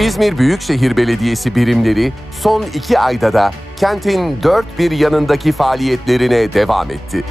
İzmir Büyükşehir Belediyesi birimleri son iki ayda da kentin dört bir yanındaki faaliyetlerine devam etti.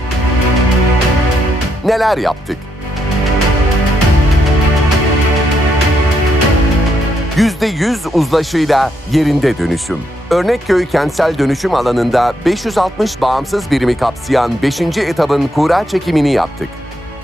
Neler yaptık? %100 uzlaşıyla yerinde dönüşüm. Örnekköy kentsel dönüşüm alanında 560 bağımsız birimi kapsayan 5. etabın kura çekimini yaptık.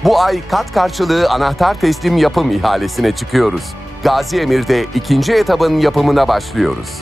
Bu ay kat karşılığı anahtar teslim yapım ihalesine çıkıyoruz. Gazi Emir'de ikinci etabın yapımına başlıyoruz.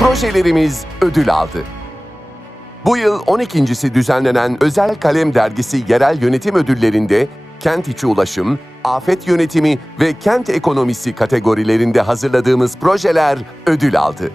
Projelerimiz ödül aldı. Bu yıl 12.si düzenlenen Özel Kalem Dergisi Yerel Yönetim Ödülleri'nde kent içi ulaşım, afet yönetimi ve kent ekonomisi kategorilerinde hazırladığımız projeler ödül aldı.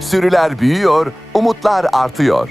Sürüler büyüyor, umutlar artıyor.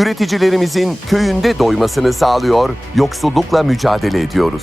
Üreticilerimizin köyünde doymasını sağlıyor, yoksullukla mücadele ediyoruz.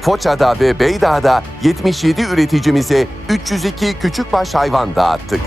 Foça'da ve Beydağ'da 77 üreticimize 302 küçükbaş hayvan dağıttık.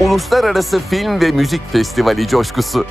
Uluslararası Film ve Müzik Festivali coşkusu.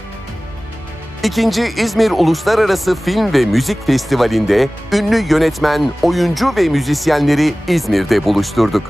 İkinci İzmir Uluslararası Film ve Müzik Festivali'nde ünlü yönetmen, oyuncu ve müzisyenleri İzmir'de buluşturduk.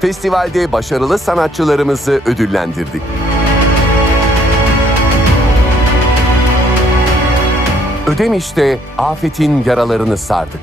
Festivalde başarılı sanatçılarımızı ödüllendirdik. Ödemiş'te afetin yaralarını sardık.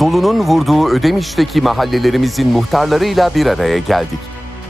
Dolunun vurduğu Ödemiş'teki mahallelerimizin muhtarlarıyla bir araya geldik.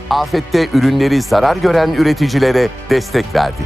Afette ürünleri zarar gören üreticilere destek verdik.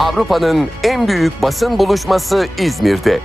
Avrupa'nın en büyük basın buluşması İzmir'de.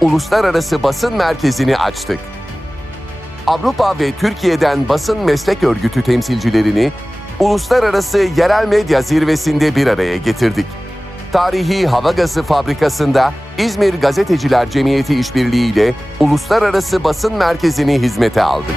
Uluslararası Basın Merkezi'ni açtık. Avrupa ve Türkiye'den basın meslek örgütü temsilcilerini Uluslararası Yerel Medya Zirvesi'nde bir araya getirdik. Tarihi hava gazı fabrikasında İzmir Gazeteciler Cemiyeti işbirliğiyle Uluslararası Basın Merkezi'ni hizmete aldık.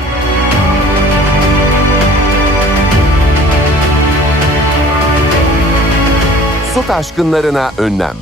Su taşkınlarına önlem.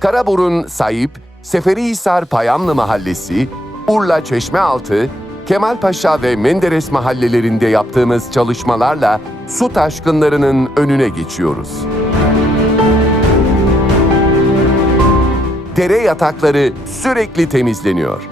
Karaburun, Sayıp, Seferihisar Payamlı Mahallesi, Urla Çeşmealtı, Kemalpaşa ve Menderes mahallelerinde yaptığımız çalışmalarla su taşkınlarının önüne geçiyoruz. Dere yatakları sürekli temizleniyor.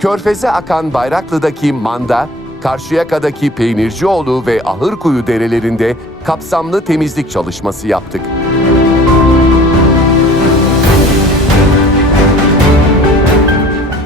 Körfeze akan Bayraklı'daki Manda, Karşıyaka'daki Peynircioğlu ve Ahırkuyu derelerinde kapsamlı temizlik çalışması yaptık.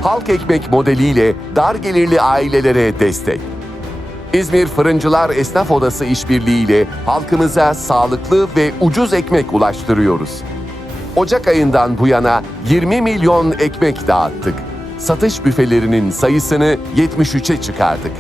Halk ekmek modeliyle dar gelirli ailelere destek. İzmir Fırıncılar Esnaf Odası işbirliğiyle halkımıza sağlıklı ve ucuz ekmek ulaştırıyoruz. Ocak ayından bu yana 20 milyon ekmek dağıttık. Satış büfelerinin sayısını 73'e çıkardık.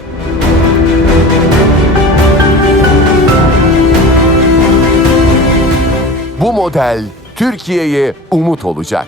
Bu model Türkiye'ye umut olacak.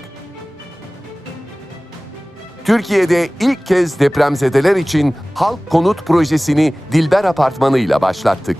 Türkiye'de ilk kez depremzedeler için halk konut projesini Dilber Apartmanı ile başlattık.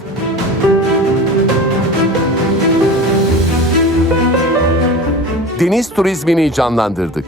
Deniz turizmini canlandırdık.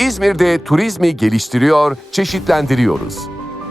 İzmir'de turizmi geliştiriyor, çeşitlendiriyoruz.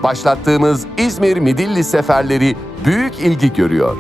Başlattığımız İzmir Midilli seferleri büyük ilgi görüyor.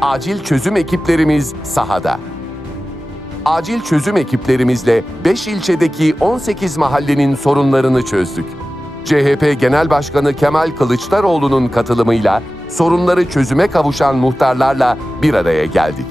Acil çözüm ekiplerimiz sahada. Acil çözüm ekiplerimizle 5 ilçedeki 18 mahallenin sorunlarını çözdük. CHP Genel Başkanı Kemal Kılıçdaroğlu'nun katılımıyla sorunları çözüme kavuşan muhtarlarla bir araya geldik.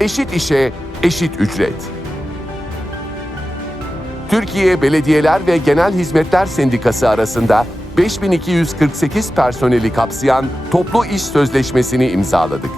Eşit işe eşit ücret. Türkiye Belediyeler ve Genel Hizmetler Sendikası arasında 5248 personeli kapsayan toplu iş sözleşmesini imzaladık.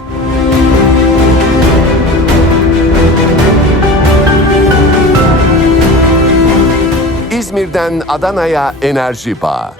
İzmir'den Adana'ya enerji bağı.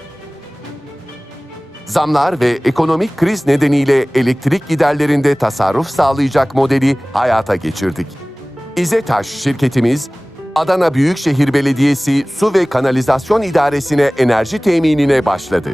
Zamlar ve ekonomik kriz nedeniyle elektrik giderlerinde tasarruf sağlayacak modeli hayata geçirdik. İzetaş şirketimiz Adana Büyükşehir Belediyesi Su ve Kanalizasyon İdaresi'ne enerji teminine başladı.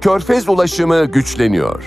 Körfez ulaşımı güçleniyor.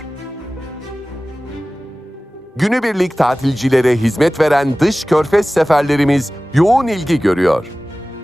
Günübirlik tatilcilere hizmet veren dış körfez seferlerimiz yoğun ilgi görüyor.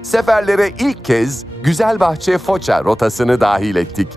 Seferlere ilk kez Güzelbahçe Foça rotasını dahil ettik.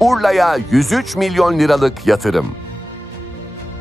Urla'ya 103 milyon liralık yatırım.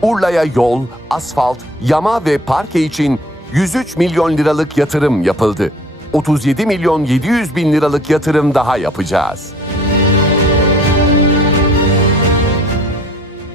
Urla'ya yol, asfalt, yama ve parke için 103 milyon liralık yatırım yapıldı. 37 milyon 700 bin liralık yatırım daha yapacağız.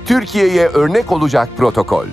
Türkiye'ye örnek olacak protokol.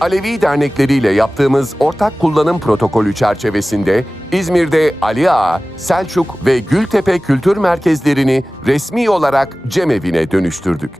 Alevi dernekleriyle yaptığımız ortak kullanım protokolü çerçevesinde İzmir'de Ali Ağa, Selçuk ve Gültepe Kültür Merkezlerini resmi olarak cemevine dönüştürdük.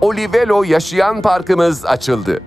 Olivelo Yaşayan Parkımız açıldı.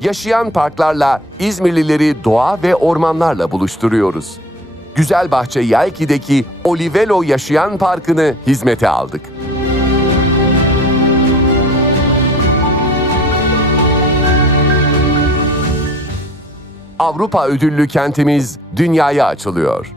Yaşayan parklarla İzmirlileri doğa ve ormanlarla buluşturuyoruz. Güzelbahçe Yayki'deki Olivelo Yaşayan Parkı'nı hizmete aldık. Avrupa ödüllü kentimiz dünyaya açılıyor.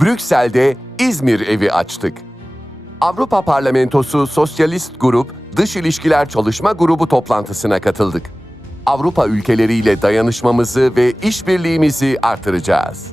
Brüksel'de İzmir evi açtık. Avrupa Parlamentosu Sosyalist Grup Dış İlişkiler Çalışma Grubu toplantısına katıldık. Avrupa ülkeleriyle dayanışmamızı ve işbirliğimizi artıracağız.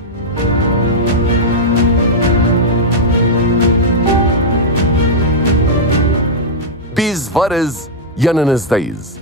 Varız, yanınızdayız.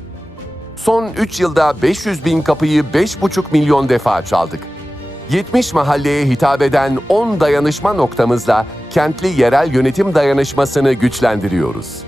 Son 3 yılda 500 bin kapıyı 5,5 milyon defa çaldık. 70 mahalleye hitap eden 10 dayanışma noktamızla kentli yerel yönetim dayanışmasını güçlendiriyoruz.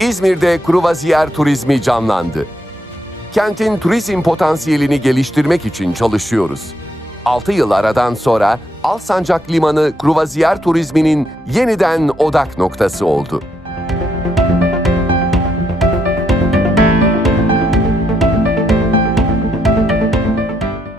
İzmir'de kruvaziyer turizmi canlandı. Kentin turizm potansiyelini geliştirmek için çalışıyoruz. 6 yıl aradan sonra Alsancak Limanı kruvaziyer turizminin yeniden odak noktası oldu.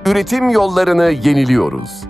Üretim yollarını yeniliyoruz.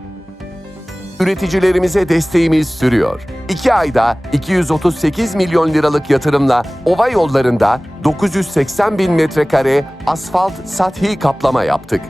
Üreticilerimize desteğimiz sürüyor. 2 ayda 238 milyon liralık yatırımla ova yollarında 980 bin metrekare asfalt sathi kaplama yaptık.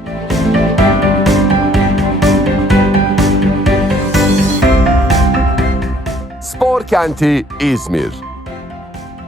Spor kenti İzmir.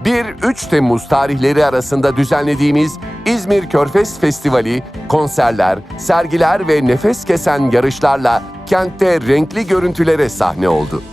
1-3 Temmuz tarihleri arasında düzenlediğimiz İzmir Körfez Festivali, konserler, sergiler ve nefes kesen yarışlarla kentte renkli görüntülere sahne oldu.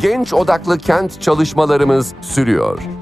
Genç odaklı kent çalışmalarımız sürüyor.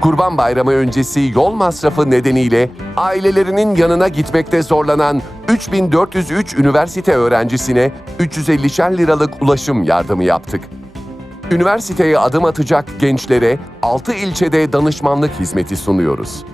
Kurban Bayramı öncesi yol masrafı nedeniyle ailelerinin yanına gitmekte zorlanan 3403 üniversite öğrencisine 350'şer liralık ulaşım yardımı yaptık. Üniversiteye adım atacak gençlere 6 ilçede danışmanlık hizmeti sunuyoruz.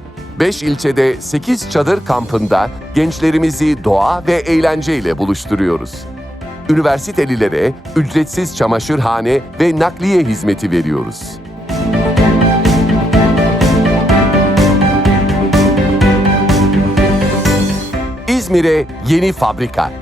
5 ilçede 8 çadır kampında gençlerimizi doğa ve eğlenceyle buluşturuyoruz. Üniversitelilere ücretsiz çamaşırhane ve nakliye hizmeti veriyoruz. İzmir'e yeni fabrika.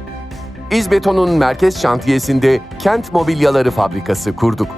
İzbeton'un merkez şantiyesinde kent mobilyaları fabrikası kurduk.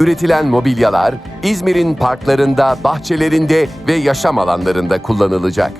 Üretilen mobilyalar İzmir'in parklarında, bahçelerinde ve yaşam alanlarında kullanılacak.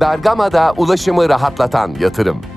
Bergama'da ulaşımı rahatlatan yatırım.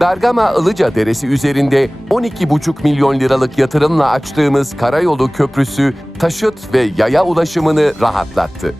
Bergama Ilıca Deresi üzerinde 12,5 milyon liralık yatırımla açtığımız karayolu köprüsü taşıt ve yaya ulaşımını rahatlattı.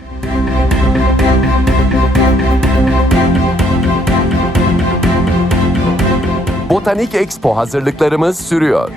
Botanik Expo hazırlıklarımız sürüyor.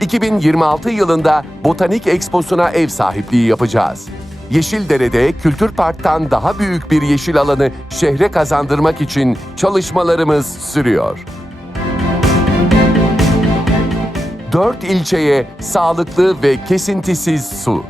2026 yılında Botanik Expo'suna ev sahipliği yapacağız. Yeşildere'de Kültür Park'tan daha büyük bir yeşil alanı şehre kazandırmak için çalışmalarımız sürüyor. Dört ilçeye sağlıklı ve kesintisiz su.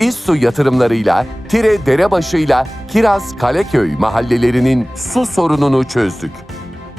İSSU yatırımlarıyla Tire Derebaşı'yla Kiraz Kaleköy mahallelerinin su sorununu çözdük.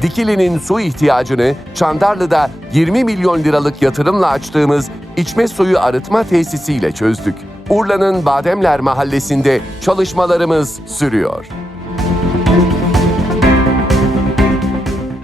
Dikili'nin su ihtiyacını Çandarlı'da 20 milyon liralık yatırımla açtığımız içme suyu arıtma tesisiyle çözdük. Urla'nın Bademler mahallesinde çalışmalarımız sürüyor.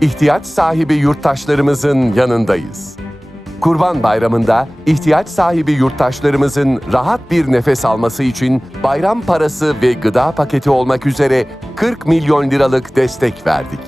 ihtiyaç sahibi yurttaşlarımızın yanındayız. Kurban Bayramı'nda ihtiyaç sahibi yurttaşlarımızın rahat bir nefes alması için bayram parası ve gıda paketi olmak üzere 40 milyon liralık destek verdik.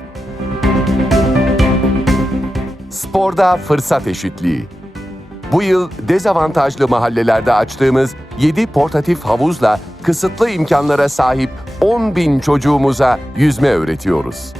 Sporda fırsat eşitliği. Bu yıl dezavantajlı mahallelerde açtığımız 7 portatif havuzla kısıtlı imkanlara sahip 10 bin çocuğumuza yüzme öğretiyoruz.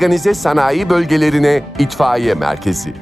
Organize sanayi bölgelerine itfaiye merkezi.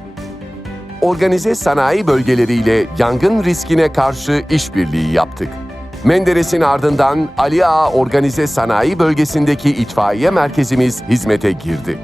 Organize sanayi bölgeleriyle yangın riskine karşı işbirliği yaptık. Menderes'in ardından Ali Ağa Organize Sanayi Bölgesi'ndeki itfaiye merkezimiz hizmete girdi.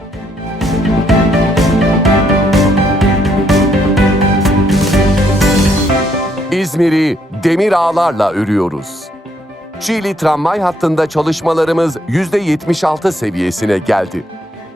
İzmir'i demir ağlarla örüyoruz. Çiğli tramvay hattında çalışmalarımız %76 seviyesine geldi.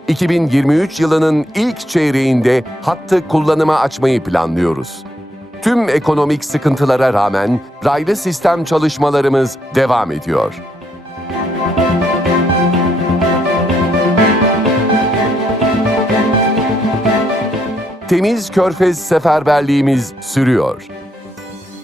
2023 yılının ilk çeyreğinde hattı kullanıma açmayı planlıyoruz. Tüm ekonomik sıkıntılara rağmen raylı sistem çalışmalarımız devam ediyor. Temiz Körfez seferberliğimiz sürüyor.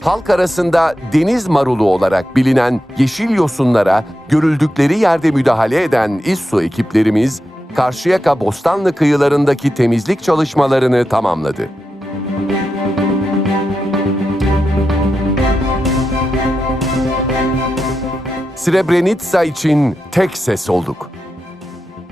Halk arasında deniz marulu olarak bilinen yeşil yosunlara görüldükleri yerde müdahale eden İSSU ekiplerimiz Karşıyaka Bostanlı kıyılarındaki temizlik çalışmalarını tamamladı. Srebrenica için tek ses olduk.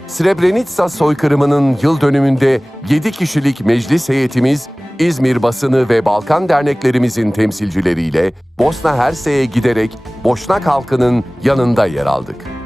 Srebrenica soykırımının yıl dönümünde 7 kişilik meclis heyetimiz İzmir basını ve Balkan derneklerimizin temsilcileriyle Bosna Hersek'e giderek Boşnak halkının yanında yer aldık.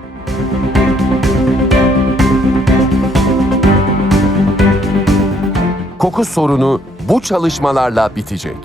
Koku sorunu bu çalışmalarla bitecek.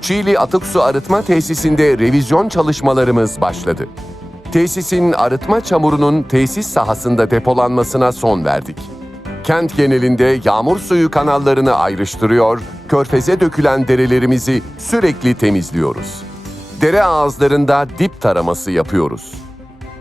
Çiğli Atık Su Arıtma Tesisinde revizyon çalışmalarımız başladı. Tesisin arıtma çamurunun tesis sahasında depolanmasına son verdik. Kent genelinde yağmur suyu kanallarını ayrıştırıyor, körfeze dökülen derelerimizi sürekli temizliyoruz. Dere ağızlarında dip taraması yapıyoruz.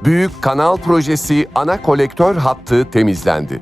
Büyük Kanal Projesi ana kolektör hattı temizlendi.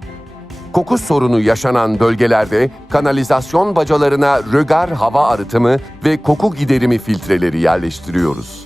Koku sorunu yaşanan bölgelerde kanalizasyon bacalarına rögar hava arıtımı ve koku giderimi filtreleri yerleştiriyoruz.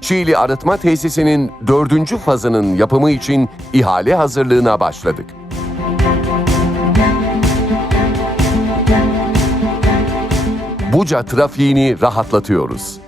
Çiğli Arıtma Tesisi'nin dördüncü fazının yapımı için ihale hazırlığına başladık. Buca trafiğini rahatlatıyoruz.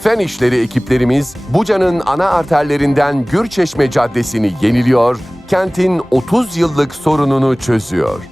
Fen işleri ekiplerimiz Buca'nın ana arterlerinden Gürçeşme Caddesi'ni yeniliyor, kentin 30 yıllık sorununu çözüyor.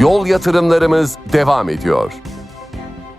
Yol yatırımlarımız devam ediyor.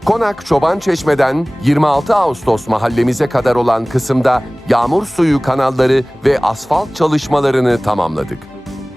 Konak Çoban Çeşme'den 26 Ağustos mahallemize kadar olan kısımda yağmur suyu kanalları ve asfalt çalışmalarını tamamladık.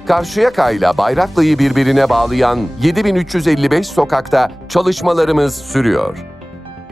Karşıyaka ile Bayraklı'yı birbirine bağlayan 7355 sokakta çalışmalarımız sürüyor.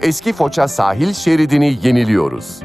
Eski Foça sahil şeridini yeniliyoruz.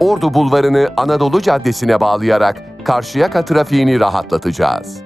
Ordu Bulvarı'nı Anadolu Caddesi'ne bağlayarak Karşıyaka trafiğini rahatlatacağız.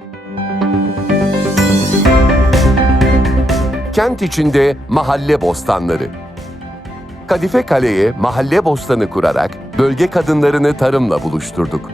Kent içinde mahalle bostanları. Kadife Kale'ye mahalle bostanı kurarak bölge kadınlarını tarımla buluşturduk.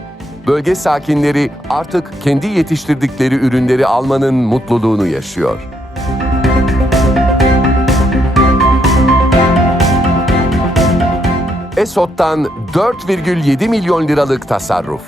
Bölge sakinleri artık kendi yetiştirdikleri ürünleri almanın mutluluğunu yaşıyor. Esot'tan 4,7 milyon liralık tasarruf.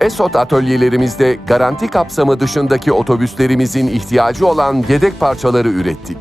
Esot atölyelerimizde garanti kapsamı dışındaki otobüslerimizin ihtiyacı olan yedek parçaları ürettik.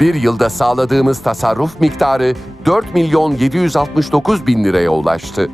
Bir yılda sağladığımız tasarruf miktarı 4 milyon 769 bin liraya ulaştı.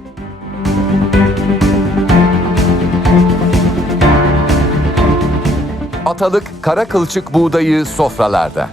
Atalık kara kılçık buğdayı sofralarda.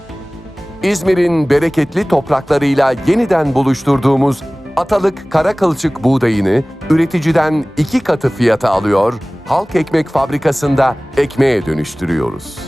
İzmir'in bereketli topraklarıyla yeniden buluşturduğumuz Atalık kara kılçık buğdayını üreticiden iki katı fiyata alıyor, halk ekmek fabrikasında ekmeğe dönüştürüyoruz.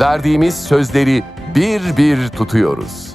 Verdiğimiz sözleri bir bir tutuyoruz.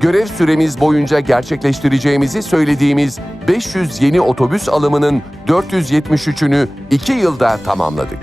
Görev süremiz boyunca gerçekleştireceğimizi söylediğimiz 500 yeni otobüs alımının 473'ünü 2 yılda tamamladık.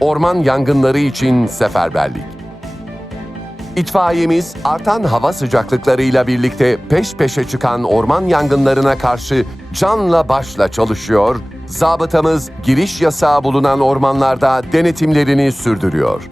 Orman yangınları için seferberlik. İtfaiyemiz artan hava sıcaklıklarıyla birlikte peş peşe çıkan orman yangınlarına karşı canla başla çalışıyor, zabıtamız giriş yasağı bulunan ormanlarda denetimlerini sürdürüyor.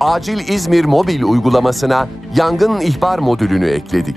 Acil İzmir mobil uygulamasına yangın ihbar modülünü ekledik.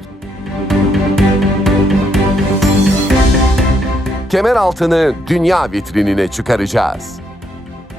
Kemeraltı'nı dünya vitrinine çıkaracağız.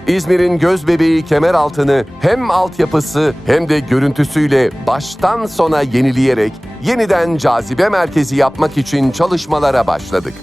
İzmir'in gözbebeği Kemeraltı'nı hem altyapısı hem de görüntüsüyle baştan sona yenileyerek yeniden cazibe merkezi yapmak için çalışmalara başladık.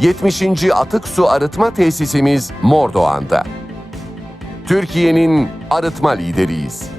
70. Atık Su Arıtma Tesisimiz Mordoğan'da. Türkiye'nin arıtma lideriyiz.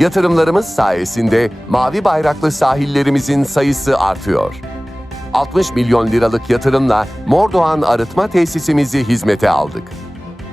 Yatırımlarımız sayesinde mavi bayraklı sahillerimizin sayısı artıyor. 60 milyon liralık yatırımla Mordoğan arıtma tesisimizi hizmete aldık.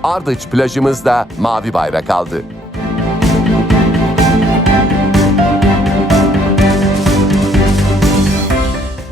Ardıç plajımız da mavi bayrak aldı.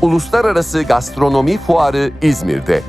Uluslararası Gastronomi Fuarı İzmir'de.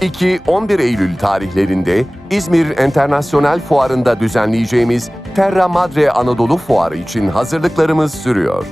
2-11 Eylül tarihlerinde İzmir Enternasyonel Fuarı'nda düzenleyeceğimiz Terra Madre Anadolu Fuarı için hazırlıklarımız sürüyor.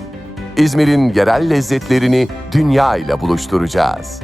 İzmir'in yerel lezzetlerini dünya ile buluşturacağız.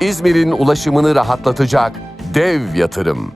İzmir'in ulaşımını rahatlatacak dev yatırım.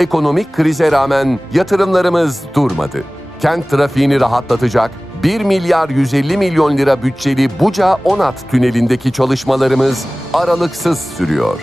Ekonomik krize rağmen yatırımlarımız durmadı. Kent trafiğini rahatlatacak 1 milyar 150 milyon lira bütçeli Buca Onat tünelindeki çalışmalarımız aralıksız sürüyor.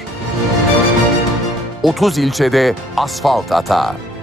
30 ilçede asfalt atağı.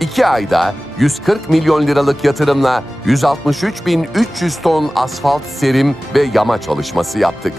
2 ayda 140 milyon liralık yatırımla 163.300 ton asfalt serim ve yama çalışması yaptık.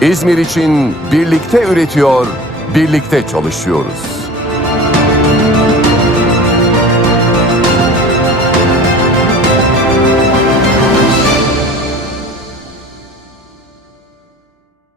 İzmir için birlikte üretiyor, birlikte çalışıyoruz.